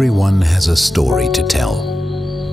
Everyone has a story to tell.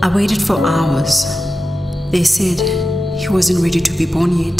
I waited for hours. They said he wasn't ready to be born yet.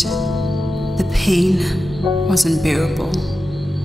The pain was unbearable,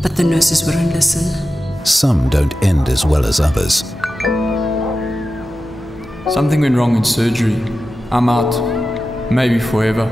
but the nurses wouldn't listen. Some don't end as well as others. Something went wrong in surgery. I'm out. Maybe forever.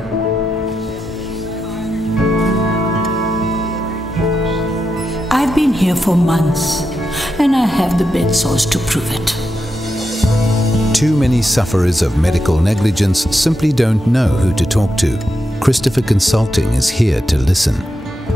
I've been here for months, and I have the bed sores to prove it. Too many sufferers of medical negligence simply don't know who to talk to. Christopher Consulting is here to listen.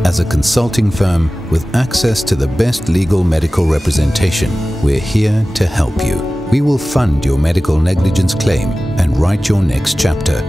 As a consulting firm with access to the best legal medical representation, we're here to help you. We will fund your medical negligence claim and write your next chapter.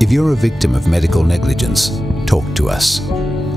If you're a victim of medical negligence, talk to us.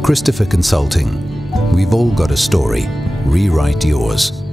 Christopher Consulting. We've all got a story. Rewrite yours.